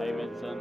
dimension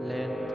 length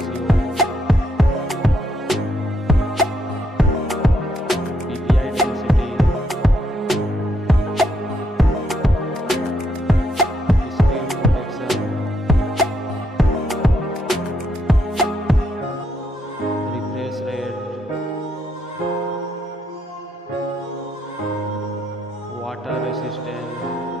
water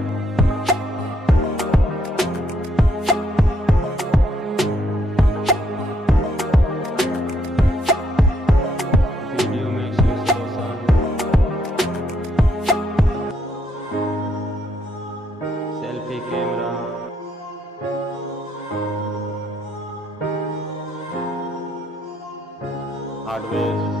hardware.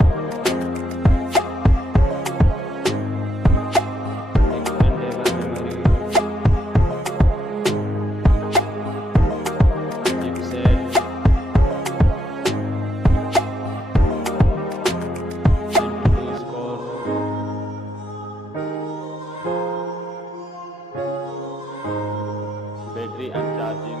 battery and charging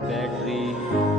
battery.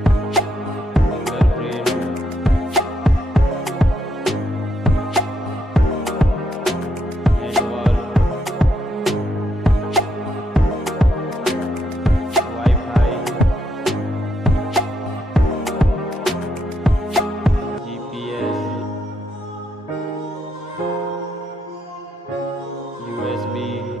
Safari,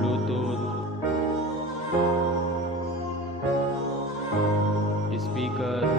Bluetooth, speaker,